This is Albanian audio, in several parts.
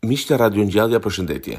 Miqtë e Radio Ngjallja përshëndetje!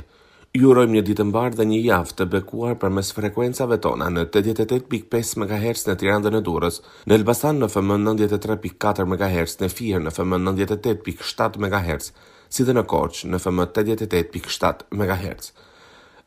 Ju urojmë një ditë të mbarë dhe një javë të bekuar përmes frekuencave tona në tetëdhjetë e tetë pikë pesë megaherc në Tiranë dhe në Durrës, në Elbasan në FM nëntëdhjetë e tre pikë katër megaherc, në Fier në FM nëntëdhjetë e tetë pikë shtatë megaherc, si dhe në Korçë në FM tetëdhjetë e tetë pikë shtatë megaherc.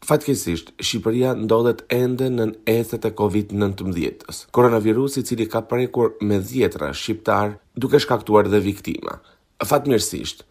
Fatkeqësisht, Shqipëria ndodhet ende nën ethet e Covid nëntëmbëdhjetë-s, koronavirusi i cili ka prekur me dhjetëra shqiptarë duke shkaktuar dhe viktima. Fatmirësisht,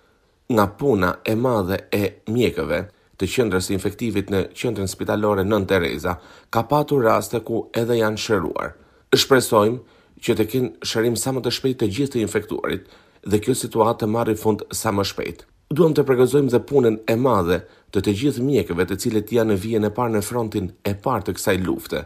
nga puna e madhe e mjekëve të Qendrës së Infektivit në Qendrën Spitalore Nënë Tereza, ka patur raste ku edhe janë shëruar. Shpresojmë që të kenë shërim sa më të shpejtë të gjithë të infektuarit dhe kjo situatë të marrë fund sa më shpejt. Duam të përgëzojmë dhe punën e madhe të të gjithë mjekëve të cilët janë në vijën e parë në frontin e parë të kësaj lufte.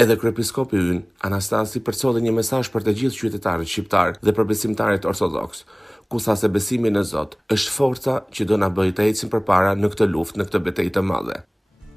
Edhe Kryepiskopi ynë, Anastasi përcolli një mesazh për të gjithë qytetarët shqiptarë dhe për besimtarët ortodoksë, ku tha se besimi në Zot është forca që do na bëjë të ecim përpara në këtë luftë, në këtë betejë të madhe.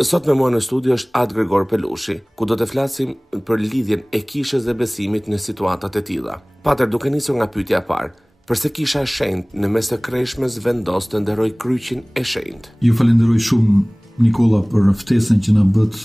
Sot me mua në studio është At Gregor Pelushi, ku do të flasim për lidhjen e kishës dhe besimit në situatat e tilla. Patër, duke nisur nga pyetja e parë, Përse Kisha e Shenjtë në mes të Kreshmës vendos të nderojë Kryqin e Shenjtë? Ju falenderoj shumë Nikolla për ftesën që na bëtë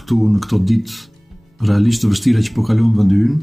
këtu në këto ditë realisht të vështira që po kalon vendi ynë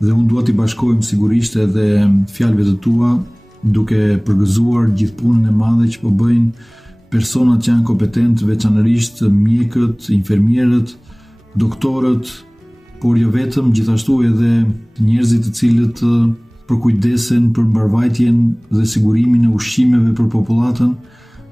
dhe unë dua t'i bashkohem sigurisht edhe fjalëve të tua duke përgëzuar gjithë punën e madhe që po bëjnë personat që janë kompetentë, veçanërisht mjekët, infermierët, doktorët, por jo vetëm, gjithashtu edhe njerëzit të cilët përkujdesen për mbarëvajtjen dhe sigurimin e ushqimeve për popullatën.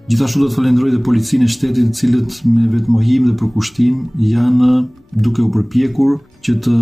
Gjithashtu dua të falenderoj dhe policinë e shtetit, të cilët me vetëmohim dhe përkushtim janë duke u përpjekur që të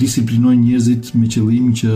disiplinojnë njerëzit me qëllim që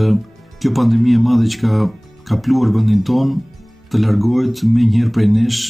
kjo pandemi e madhe që ka kapluar vendin tonë të largohet menjëherë prej nesh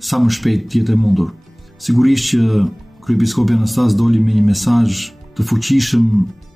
sa më shpejt të jetë e mundur. Sigurisht që kryepiskopi Anastas doli me një mesazh të fuqishëm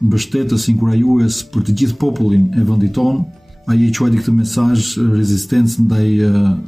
mbështetës, inkurajues për të gjithë popullin e vendit tonë. Ai e quajti këtë mesazh rezistencë ndaj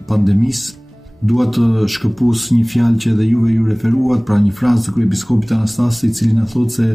pandemisë. Dua të shkëpus një fjalë që edhe juve iu referuat, pra një frazë të kryepiskopit Anastas, i cili na thotë se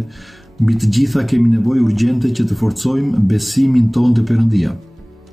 mbi të gjitha kemi nevojë urgjente që të forcojmë besimin tonë te Perëndia.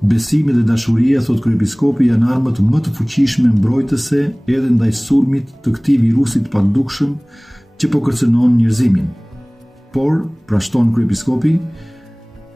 Besimi dhe dashuria, thotë kryepiskopi, janë armët më të fuqishme mbrojtëse edhe ndaj sulmit të këtij virusi të padukshëm që po kërcënon njerëzimin. Por, pra shton kryepiskopi,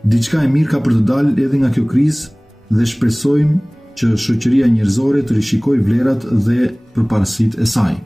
diçka e mirë ka për të dalë edhe nga kjo krizë dhe shpresojmë që shoqëria njerëzore të rishikojë vlerat dhe përparësitë e saj.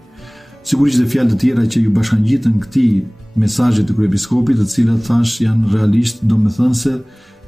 Sigurisht dhe fjalë të tjera që iu bashkangjitën këtij mesazhi të kryepiskopit, të cilat thashë janë realisht domethënëse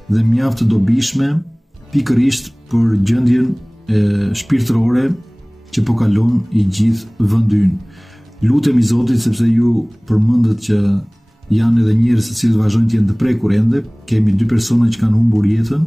dhe mjaft të dobishme pikërisht për gjendjen shpirtërore që po kalon i gjithë vendi ynë. Lutemi Zotit sepse ju përmendët që janë edhe njerëz të cilët vazhdojnë të jenë të prekur ende, kemi dy persona që kanë humbur jetën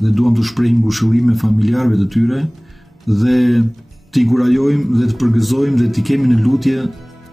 dhe duam t'u shprehim ngushëllime familjarëve të tyre dhe t'i kurajojmë dhe të përgëzojmë dhe t'i kemi në lutje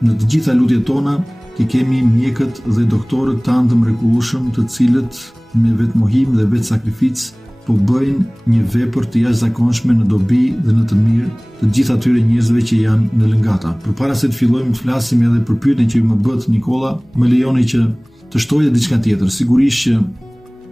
në të gjitha lutjet tona t'i kemi mjekët dhe doktorët tanë të mrekullueshëm të cilët me vetëmohim dhe vetësakrificë po bëjnë një vepër të jashtëzakonshme në dobi dhe në të mirë të gjithë atyre njerëzve që janë në lëngata. Përpara se të fillojmë të flasim edhe për pyetjen që ju më bëtë Nikolla, më lejoni që të shtoj dhe diçka tjetër. Sigurisht që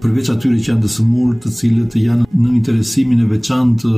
përveç atyre që janë të sëmurë, të cilët janë në interesimin e veçantë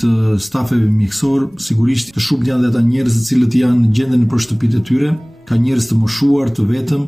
të stafeve mjekësore, sigurisht të shumtë janë dhe ata njerëz të cilët janë gjenden nëpër shtëpitë e tyre, ka njerëz të moshuar, të vetëm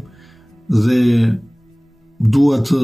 dhe dua të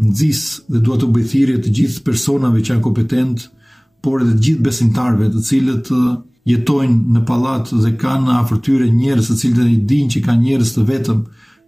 nxis dhe dua të bëj thirrje të gjithë personave që janë kompetentë por edhe të gjithë besimtarëve të cilët jetojnë në pallat dhe kanë afër tyre njerëz të cilët i dinë që kanë njerëz të vetëm,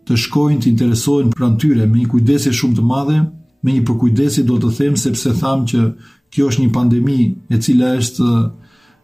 të shkojnë të interesohen pranë tyre me një kujdesje shumë të madhe, me një përkujdesje do të them sepse thamë që kjo është një pandemi e cila është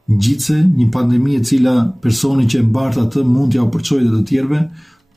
ngjitëse, një pandemi e cila personi që e mbart atë mund t'ua përçojë të tjerëve,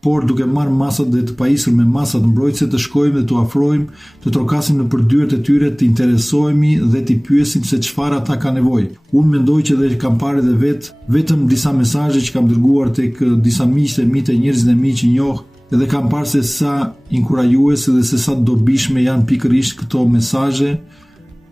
por duke marrë masat dhe të pajisur me masat mbrojtëse të shkojmë dhe t'u afrohemi, të trokasim nëpër dyert e tyre, të interesohemi dhe t'i pyesim se çfarë ata kanë nevojë. Unë mendoj që dhe kam parë edhe vetëm disa mesazhe që kam dërguar tek disa miqtë e mi, te njerëzit e mi që njoh, edhe kam parë se sa inkurajuese dhe se sa të dobishme janë pikërisht këto mesazhe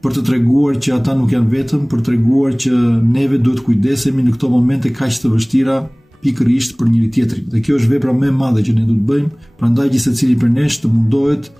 për të treguar që ata nuk janë vetëm, për të treguar që neve duhet të kujdesemi në këto momente kaq të vështira pikërisht për njëri-tjetrin. Dhe kjo është vepra më e madhe që ne duhet të bëjmë, prandaj gjithsecili prej nesh të mundohet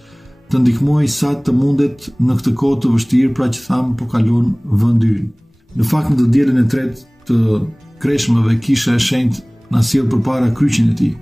të ndihmojë sa të mundet në këtë kohë të vështirë, pra që thamë po kalon vendi ynë. Në fakt në të dielën e tretë të kreshmëve, kisha e shenjtë na sjell përpara kryqin e tij.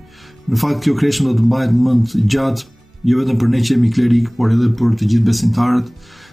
Në fakt kjo kreshmë do të mbahet mend gjatë jo vetëm për ne që jemi klerikë, por edhe për të gjithë besimtarët,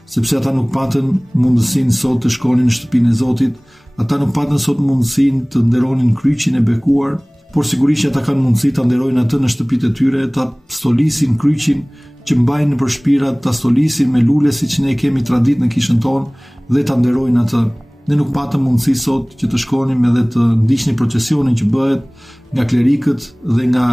sepse ata nuk patën mundësinë sot të shkonin në shtëpinë e Zotit, ata nuk patën sot mundësinë të nderonin kryqin e bekuar, por sigurisht që ata kanë mundësi ta nderojnë atë në shtëpitë e tyre, ta stolisin kryqin që mbajnë nëpër shpira, ta stolisin me lule siç ne kemi traditë në kishën tonë dhe ta nderojnë atë. Ne nuk patëm mundësi sot që të shkonim edhe të ndiqnim procesionin që bëhet nga klerikët dhe nga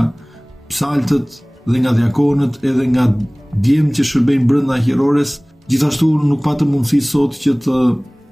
psaltët dhe nga dhiakonët edhe nga djemtë që shërbejnë brenda hierores, gjithashtu nuk patëm mundësi sot që të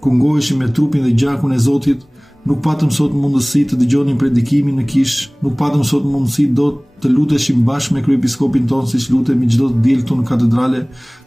kungoheshim me trupin dhe gjakun e Zotit, nuk patëm sot mundësi të dëgjonim predikimin në kishë, nuk patëm sot mundësi dot të luteshim bashkë me kryepiskopin tonë siç lutemi çdo të diel këtu në katedrale,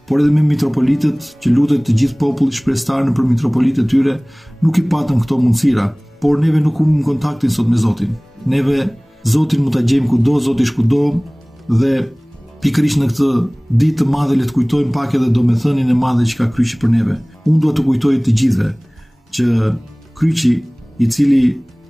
por edhe me mitropolitët që lutet të gjithë populli shpresëtar nëpër mitropolitë e tyre, nuk i patëm këto mundësira, por neve nuk humbëm kontaktin sot me Zotin. Neve Zotin mund ta gjejmë kudo, Zoti është kudo dhe pikërisht në këtë ditë të madhe le të kujtojmë pak edhe domethënien e madhe që ka kryqi për neve. Unë dua të kujtoj të gjithëve që kryqi i cili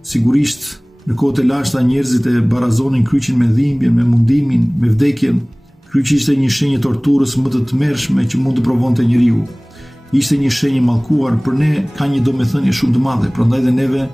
sigurisht në kohët e lashta njerëzit e barazonin kryqin me dhimbjen, me mundimin, me vdekjen, Kryqi ishte një shenjë e torturës më të tmerrshme që mund të provonte njeriu. Ishte një shenjë e mallkuar, për ne ka një domethënie shumë të madhe, prandaj dhe neve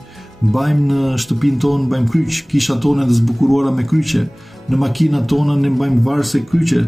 mbajmë në shtëpinë tonë mbajmë kryq, kishat tona janë të zbukuruara me kryqe, në makinat tona ne mbajmë varëse kryqe.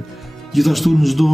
Gjithashtu në çdo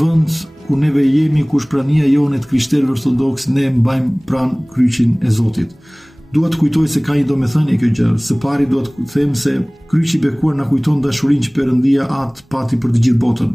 vend ku neve jemi, ku është prania jonë e të krishterëve ortodoksë, ne mbajmë pranë kryqin e Zotit. Dua të kujtoj se ka një domethënie kjo gjë. Së pari dua të them se kryqi i bekuar na kujton dashurinë që Perëndia Atë pati për të gjithë botën.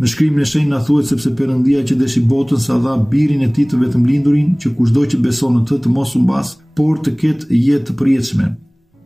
Në shkrimin e shenjtë na thuhet sepse Perëndia aq e deshi botën sa dha birin e tij të vetëmlindurin që kushdo që beson në të të mos humbasë, por të ketë jetë të përjetshme.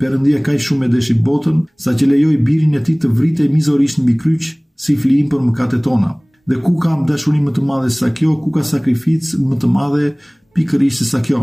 Perëndia kaq shumë e deshi botën, saqë lejoi birin e tij të vritej mizorisht mbi kryq si flijim për mëkatet tona. Dhe ku ka dashuri më të madhe se sa kjo, ku ka sakrificë më të madhe pikërisht se sa kjo.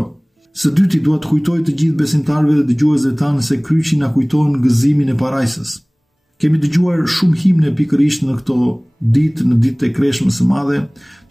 Së dyti, dua të kujtoj të gjithë besimtarëve dhe dëgjuesve tanë se kryqi na kujton gëzimin e parajsës. Kemi dëgjuar shumë himne pikërisht në këto ditë, në ditët e Kreshmës së Madhe,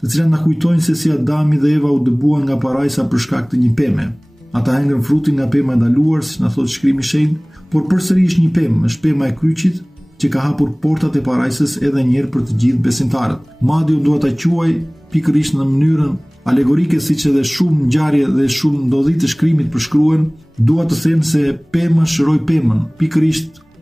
të cilat na kujtojnë se si Adami dhe Eva u dëbuan nga parajsa për shkak të një peme. Ata hëngën frutin nga pema e ndaluar, siç na thotë Shkrimi i Shenjtë, por përsëri është një pemë, është pema e kryqit, që ka hapur portat e parajsës edhe njëherë për të gjithë besimtarët. Madje unë dua ta quaj pikërisht në mënyrën alegorike siç edhe shumë ngjarje dhe shumë ndodhi të shkrimit përshkruhen, dua të them se pema shëroi pemën, pikërisht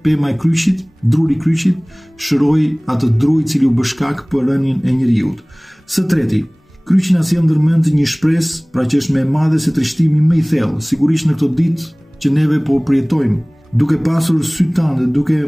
pema e kryqit, druri i kryqit, shëroi atë dru i cili u bë shkak për rënien e njeriut. Së treti, kryqi na sjell ndër mend një shpresë, pra që është më e madhe se trishtimi më i thellë, sigurisht në këto ditë që neve po përjetojmë, duke pasur sytë tanë dhe duke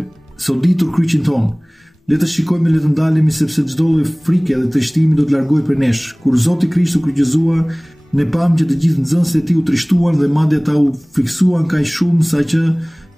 soditur kryqin tonë, Le të shikojmë le të ndalemi sepse çdo lloj frike dhe trishtimi do të largohet prej nesh. Kur Zoti Krisht u kryqëzua, ne pamë që të gjithë nxënësit e tij u trishtuan dhe madje ata u frikësuan kaq shumë saqë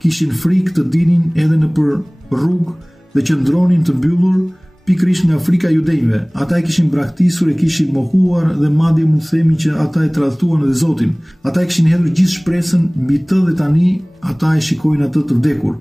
kishin frikë të dilnin edhe nëpër rrugë dhe qëndronin të mbyllur pikërisht nga frika e judenjve. Ata e kishin braktisur, e kishin mohuar dhe madje mund të themi që ata e tradhtuan edhe Zotin. Ata e kishin hedhur gjithë shpresën mbi të dhe tani ata e shikojnë atë të vdekur.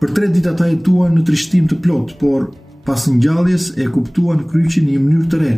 Për tre ditë ata jetuan në trishtim të plotë, por pas ngjalljes e kuptuan kryqin në një mënyrë të re.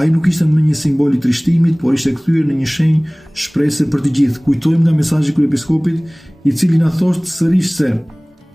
Ai nuk ishte më një simbol i trishtimit, por ishte kthyer në një shenjë shprese për të gjithë. Kujtojmë nga mesazhi i kryepiskopit, i cili na thoshte sërish se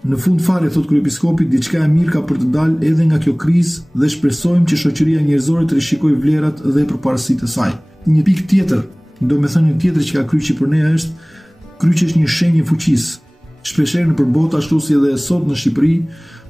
në fund fare thotë kryepiskopi diçka e mirë ka për të dalë edhe nga kjo krizë dhe shpresojmë që shoqëria njerëzore të rishikojë vlerat dhe përparësitë e saj. Një pikë tjetër, domethënie tjetër që ka kryqi për ne është kryqi është një shenjë e fuqisë. Shpeshherë nëpër botë ashtu si edhe sot në Shqipëri,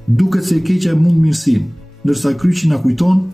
duket se e keqja e mund mirësinë, ndërsa kryqi na kujton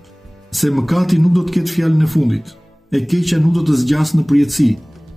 se mëkati nuk do të ketë fjalën e fundit. E keqja nuk do të zgjasë në përjetësi.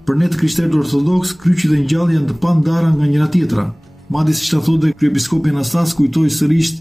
Për ne të krishterët ortodoksë, kryqi dhe ngjallja janë të pandara nga njëra tjetra. Madje siç thotë dhe kryepiskopi Anastas kujtoj sërish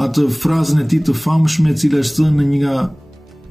atë frazën e tij të famshme e cila është thënë në një nga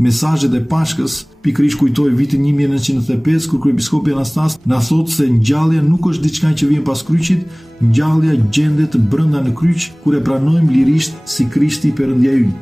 mesazhet e Pashkës, Pikërisht kujtoj vitin një mijë e nëntëqind e nëntëdhjetë e pesë, kur kryepiskopi Anastas na thotë se ngjallja nuk është diçka që vjen pas kryqit, ngjallja gjendet brenda në kryq, kur e pranojmë lirisht si Krishti Perëndia ynë.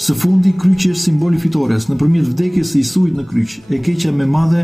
Së fundi, kryqi është simbol i fitores, nëpërmjet vdekjes së Isuit në kryq, e keqja më e madhe,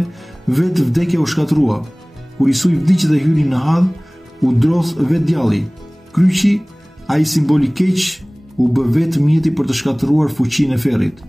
vetë vdekja u shkatërrua. Kur Isui vdiq dhe hyri në hadh, u drodh vetë djalli. Kryqi, ai simbol i keq, u bë vetë mjeti për të shkatërruar fuqinë e ferrit.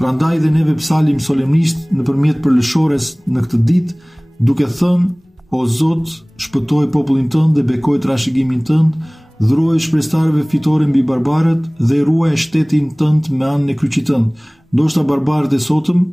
Prandaj dhe neve psalim solemnisht nëpërmjet përlëshores në këtë ditë, duke thënë, O Zot, shpëtoje popullin tënd dhe bekoje trashëgimin tënd, dhuroju shprestarëve fitore mbi barbarët dhe ruaje shtetin tënd me anën e kryqit tënd. Ndoshta barbarët e sotëm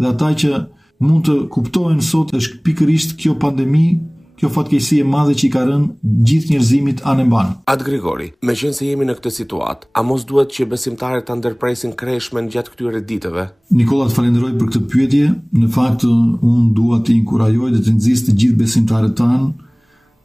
dhe ata që Mund të kuptohen sot është pikërisht kjo pandemi, kjo fatkeqësi e madhe që i ka rënë gjithë njerëzimit anembanë. At Grigori, meqenëse jemi në këtë situatë, a mos duhet që besimtarët ta ndërpresin Kreshmën gjatë këtyre ditëve? Nikolla, të falenderoj për këtë pyetje, në fakt unë dua të inkurajoj dhe të nxis të gjithë besimtarët tanë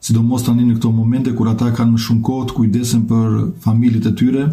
sidomos tani në këto momente kur ata kanë më shumë kohë të kujdesen për familjet e tyre,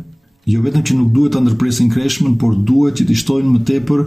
jo vetëm që nuk duhet ta ndërpresin kreshmën, por duhet që të shtojnë më tepër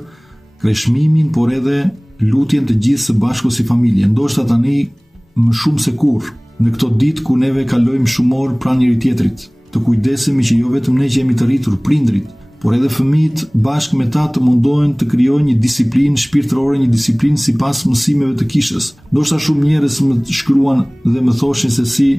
kreshmimin, por edhe lutjen të gjithë së bashku si familje. Ndoshta tani më shumë se kurrë në këto ditë ku neve kalojmë shumë orë pranë njëri tjetrit. Të kujdesemi që jo vetëm ne që jemi të rritur, prindërit, por edhe fëmijët bashkë me ta të mundohen të krijojnë një disiplinë shpirtërore, një disiplinë sipas mësimeve të kishës. Ndoshta shumë njerëz më shkruan dhe më thoshin se si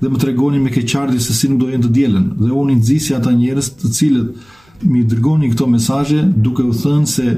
dhe më tregonin me keqardhje se si nuk do jenë të dielën dhe unë i nxisja ata njerëz të cilët m'i dërgonin këto mesazhe duke u thënë se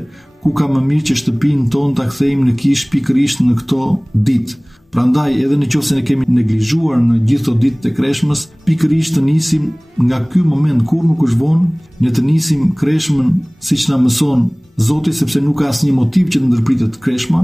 ku ka më mirë që shtëpinë tonë ta kthejmë në kishë pikërisht në këto ditë. Prandaj, edhe në qoftë se ne kemi neglizhuar në gjithë këto ditë të kreshmës, pikërisht të nisim nga ky moment kurrë nuk është vonë, ne të nisim kreshmën siç na mëson Zoti sepse nuk ka asnjë motiv që të ndërpritet kreshma,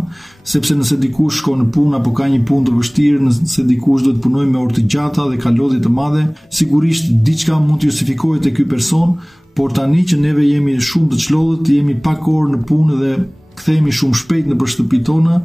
sepse nëse dikush shkon në punë apo ka një punë të vështirë, nëse dikush duhet të punojë me orë të gjata dhe ka lodhje të madhe, sigurisht diçka mund të justifikohet te ky person, Por tani që neve jemi shumë të çlodhët, jemi pak orë në punë dhe kthehemi shumë shpejt nëpër shtëpitë tona,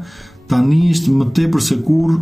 tani është më tepër se kurrë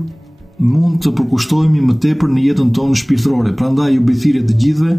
mund të përkushtohemi më tepër në jetën tonë shpirtërore. Prandaj ju bëj thirrje të gjithëve,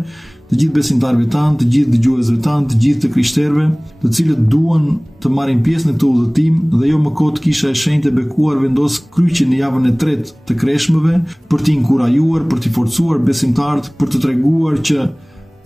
të gjithë besimtarëve tanë, të gjithë dëgjuesve tanë, të gjithë të krishterëve, të cilët duan të marrin pjesë në këtë udhëtim dhe jo më kot kisha e shenjtë e bekuar vendos kryqin në javën e tretë të kreshmëve për t'i inkurajuar, për t'i forcuar besimtarët, për të treguar që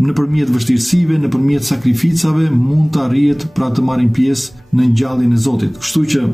Nëpërmjet vështirësive, nëpërmjet sakrificave mund të arrihet pra të marrim pjesë në ngjalljen e Zotit. Kështu që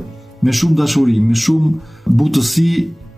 me shumë dashuri, me shumë butësi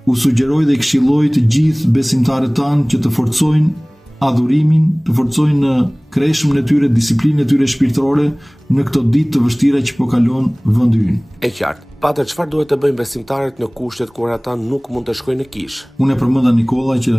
u sugjeroj dhe këshilloj të gjithë besimtarët tanë që të forcojnë adhurimin, të forcojnë në kreshmën e tyre, disiplinën e tyre shpirtërore, në këto ditë të vështira që po kalon vendi ynë. E qartë. Pater çfarë duhet të bëjnë besimtarët në kushtet kur ata nuk mund të shkojnë në kishë? Unë e përmenda Nikolla që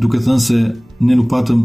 duke thënë se ne nuk patëm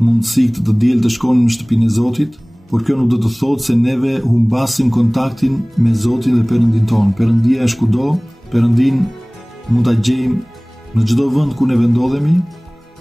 mundësi këtë të diel të shkonim në shtëpinë e Zotit, por kjo nuk do të thotë se neve humbasim kontaktin me Zotin dhe Perëndinë tonë. Perëndia është kudo, Perëndinë mund ta gjejmë në çdo vend ku neve ndodhemi,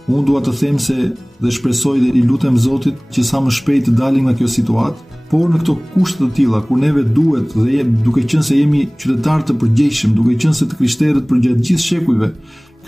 Unë dua të them se dhe shpresoj dhe i lutem Zotit që sa më shpejt të dalim nga kjo situatë, por në këto kushte të tilla kur neve duhet dhe jem, duke qenë se jemi qytetarë të përgjegjshëm, duke qenë se të krishterët përgjatë gjithë shekujve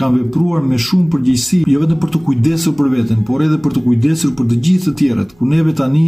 kanë vepruar me shumë përgjegjësi, jo vetëm për t'u kujdesur për veten, por edhe për t'u kujdesur për të gjithë të tjerët, ku neve tani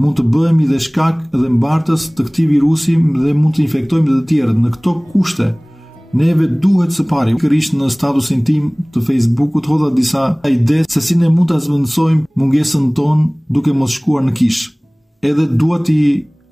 mund të bëhemi dhe shkak dhe mbartës të këtij virusi dhe mund të infektojmë dhe të tjerët në këto kushte. Neve duhet së pari, pikërisht në statusin tim të Facebook-ut hodha disa ide se si ne mund ta zëvendësojmë mungesën tonë duke mos shkuar në kishë. Edhe dua t'i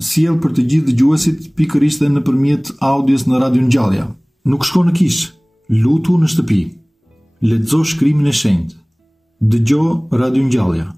sjell për të gjithë dëgjuesit pikërisht edhe nëpërmjet audios në Radio Ngjallja. Nuk shkon në kishë, lutu në shtëpi. Lexo shkrimin e shenjtë. Dëgjo Radio Ngjallja.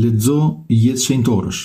Lexo jetë shenjtorësh.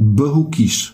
Bëhu kishë.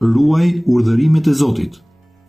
Ruaj urdhërimet e Zotit.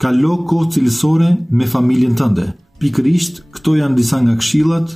Kalo kohë cilësore me familjen tënde. Pikërisht këto janë disa nga këshillat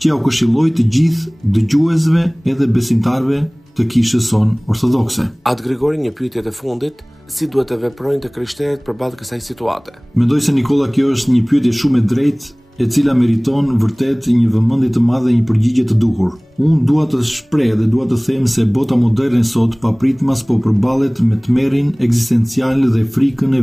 që ua këshilloj të gjithë dëgjuesve edhe besimtarëve të Kishës sonë Ortodhokse. At Grigori një pyetje të fundit, si duhet të veprojnë të krishterët përballë kësaj situate? Mendoj se Nikolla kjo është një pyetje shumë e drejtë e cila meriton vërtet një vëmendje të madhe dhe një përgjigje të duhur. Unë dua të shpreh dhe dua të them se bota moderne sot papritmas po përballet me tmerrin ekzistencial dhe frikën e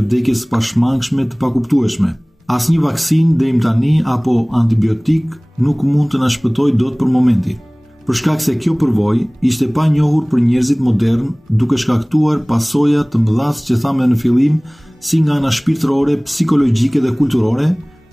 vdekjes së pashmangshme të pakuptueshme. Asnjë vaksinë deri më tani apo antibiotik nuk mund të na shpëtojë dot për momentin, për shkak se kjo përvojë ishte panjohur për njerëzit modernë duke shkaktuar pasoja të mëdha siç e thamë edhe në fillim si nga ana shpirtërore, psikologjike dhe kulturore,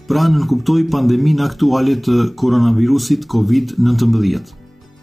Pra nënkuptoj pandeminë aktuale të koronavirusit Covid nëntëmbëdhjetë.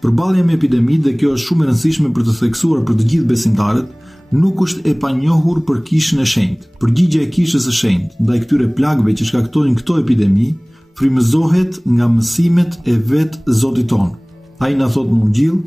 Përballja me epidemitë dhe kjo është shumë e rëndësishme për të theksuar për të gjithë besimtarët, nuk është e panjohur për Kishën e Shenjtë. Përgjigja e Kishës së Shenjtë ndaj këtyre plagëve që shkaktojnë këto epidemi frymëzohet nga mësimet e vetë Zotit tonë. Ai na thotë në Ungjill,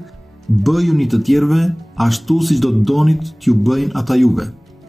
Bëjuni të tjerëve ashtu siç do të donit t'ju bëjnë ata juve.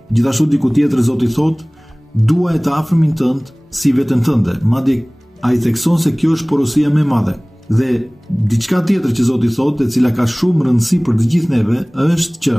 Gjithashtu diku tjetër Zoti thotë, Duaje të afërmin tënd si veten tënde. Madje ai thekson se kjo është porosia më e madhe. Dhe diçka tjetër që Zoti thotë, e cila ka shumë rëndësi për të gjithë neve, është që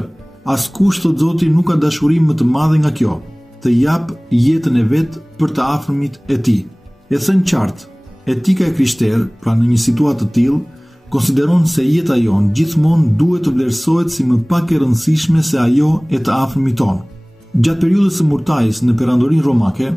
askush thotë Zoti nuk ka dashuri më të madhe nga kjo, të japë jetën e vet për të afërmit e tij. E thënë qartë, etika e krishterë, pra në një situatë të tillë, Konsideron se jeta jonë gjithmonë duhet të vlerësohet si më pak e rëndësishme se ajo e të afërmit tonë. Gjatë periudhës së Murtajës në Perandorinë Romake,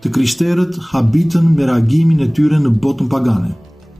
të krishterët habitën me reagimin e tyre në botën pagane.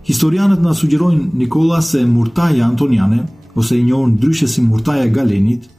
Historianët na sugjerojnë, Nikolla, se Murtaja Antoniane, ose e njohur ndryshe si Murtaja e Galenit,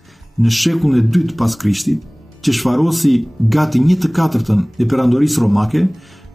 Në shekullin e dytë pas Krishtit, që shfarosi gati një të katërtën e perandorisë romake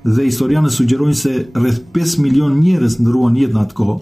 dhe historianët sugjerojnë se rreth 5 milionë njerëz ndërruan jetë në atë kohë,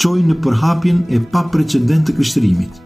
çoi në përhapjen e paprecedentë të krishterimit.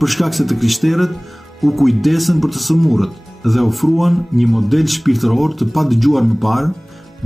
Për shkak se të krishterët u kujdesën për të sëmurët dhe ofruan një model shpirtëror të padëgjuar më parë,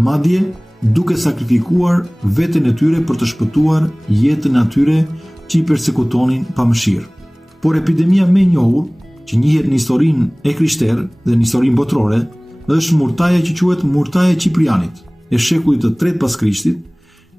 madje duke sakrifikuar veten e tyre për të shpëtuar jetën e atyre që i persekutonin pa mëshirë. Por epidemia më e njohur, që njihet në historinë e krishterë dhe në historinë botërore, është murtaja që quhet murtaja e Qiprianit, e shekullit të tretë pas Krishtit,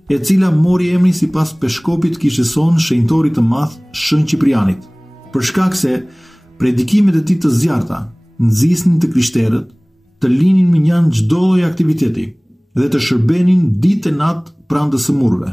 e cila mori emrin sipas peshkopit të kishës sonë shenjtorit të madh Shën Qiprianit, për shkak se predikimet e tij të zjarrta nxisnin të krishterët të linin mënjanë çdo lloj aktiviteti dhe të shërbenin ditë e natë pranë të sëmurëve.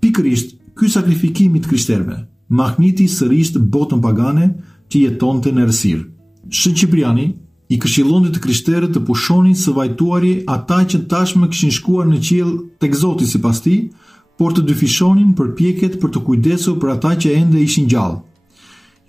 Pikërisht ky sakrifikim i të krishterëve, mahniti sërisht botën pagane që jetonte në errësirë. Shën Qipriani i këshillonte të krishterët të pushonin së vajtuari ata që tashmë kishin shkuar në qiell tek Zoti sipas tij, por të dyfishonin përpjekjet për t'u kujdesur për ata që ende ishin gjallë.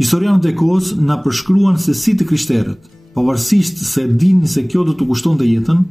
Historianët e kohës na përshkruan se si të krishterët, pavarësisht se e dinin se kjo do t'u kushtonte jetën,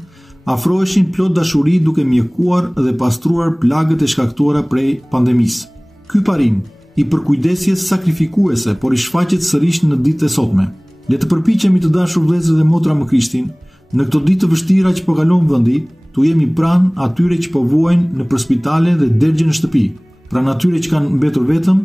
afroheshin plot dashuri duke mjekuar dhe pastruar plagët e shkaktuara prej pandemisë. Ky parim i përkujdesjes sakrifikuese po rishfaqet sërish në ditët e sotme. Le të përpiqemi të dashur vëllezër dhe motra më Krishtin, në këto ditë të vështira që po kalon vendi, t'u jemi pranë atyre që po vuajnë nëpër spitale dhe dergjen në shtëpi, Pranë atyre që kanë mbetur vetëm,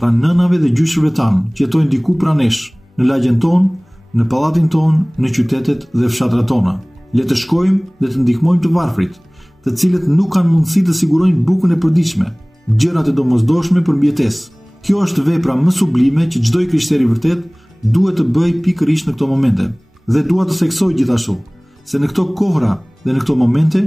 pranë nënave dhe gjyshërve tanë, që jetojnë diku pranë nesh, në lagjen tonë, në pallatin tonë, në qytetet dhe fshatrat tona. Le të shkojmë dhe të ndihmojmë të varfrit, të cilët nuk kanë mundësi të sigurojnë bukën e përditshme, gjërat e domosdoshme për mbietesë. Kjo është vepra më sublime që çdo i krishterë i vërtetë duhet të bëjë pikërisht në këto momente. Dhe dua të theksoj gjithashtu, se në këto kohëra dhe në këto momente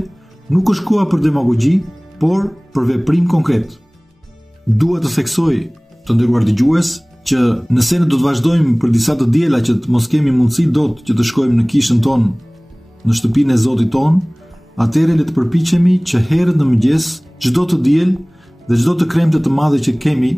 nuk është koha për demagogji, por për veprim konkret. Dua të theksoj, të nderuar dëgjues, që nëse ne do të vazhdojmë për disa të diela që të mos kemi mundësi dot që të shkojmë në kishën tonë, në shtëpinë e Zotit tonë, atëherë le të përpiqemi që herët në mëngjes, çdo të diel dhe çdo të kremte të madhe që kemi,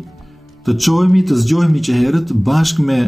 Të çohemi, të zgjohemi që herët bashkë me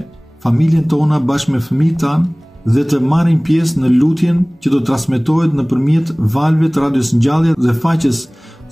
familjet tona, bashkë me fëmijët tanë dhe të marrim pjesë në lutjen që do transmetohet nëpërmjet valëve të Radios Ngjallja dhe faqes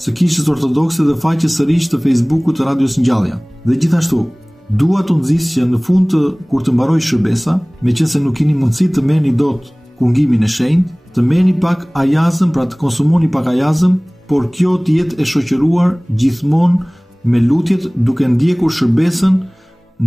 së Kishës Ortodokse dhe faqes sërish të Facebookut të Radios Ngjallja. Dhe gjithashtu, dua t'ju nxis që në fund kur të mbarojë shërbesa, meqenëse nuk keni mundësi të merrni dot kungimin e shenjtë, të merrni pak ajazëm, pra të konsumoni pak ajazëm, por kjo të jetë e shoqëruar gjithmonë me lutjet duke ndjekur shërbesën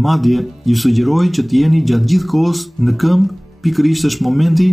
madje ju sugjeroj që të jeni gjatë gjithë kohës në këmbë pikërisht është momenti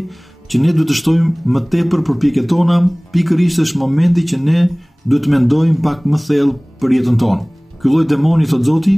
që ne duhet të shtojmë më tepër përpjekjet tona pikërisht është momenti që ne duhet të mendojmë pak më thellë për jetën tonë ky lloj demoni thotë Zoti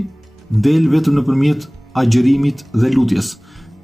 del vetëm nëpërmjet agjërimit dhe lutjes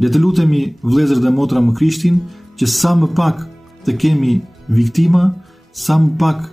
le të lutemi vëllezër dhe motra më Krishtin që sa më pak të kemi viktima Sa më pak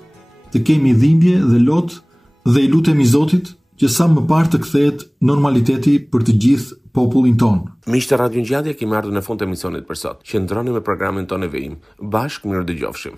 të kemi dhimbje dhe lot dhe i lutemi Zotit që sa më parë të kthehet normaliteti për të gjithë popullin tonë. Miq të Radio Ngjallja, kemi ardhur në fund të emisionit për sot. Qëndroni me programin tonë në vijim. Bashkë, mirudëgjofshim.